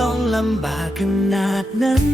ต้องลำบากขนาดนั้น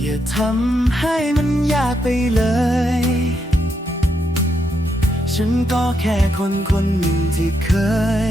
อย่าทำให้มันยากไปเลย ฉันก็แค่คนคนหนึ่งที่เค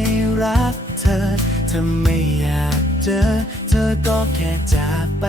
ยรักเธอ เธอไม่อยากเจอ เธอก็แค่จากไป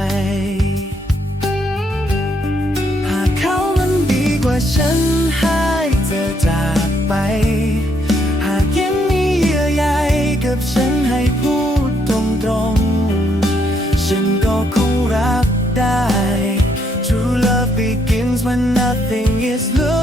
nothing is looked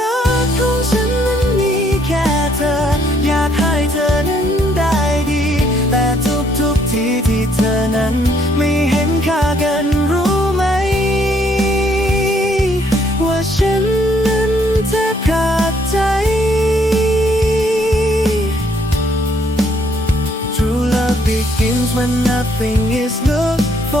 when nothing is looked for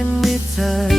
in return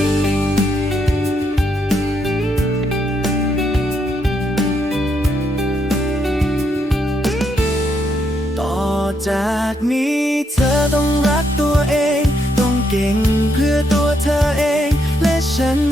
ต่อจากนี้เธอต้องรักตัวเอง ต้องเก่งเพื่อตัวเธอเอง และฉัน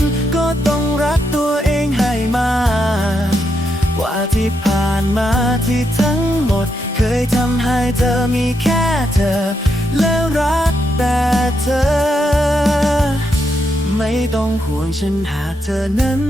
ที่ทั้งหมด เคยทำให้เธอมีแค่เธอ และรักแต่เธอ ไม่ต้องห่วงฉันหากเธอนั้น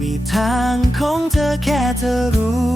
มีทางของเธอแค่เธอรู้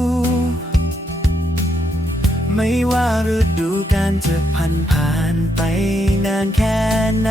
ไม่ว่าฤดูการจะผ่านผ่านไปนานแค่ไหน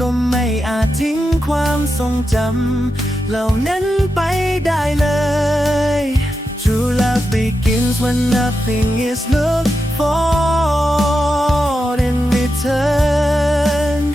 ก็ไม่อาจทิ้งความทรงจำเหล่านั้นไปได้เลย begins when nothing is looked for in return.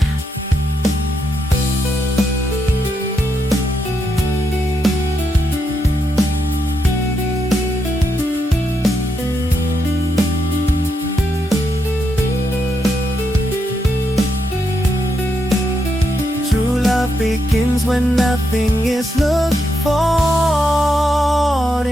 True love begins when nothing is looked for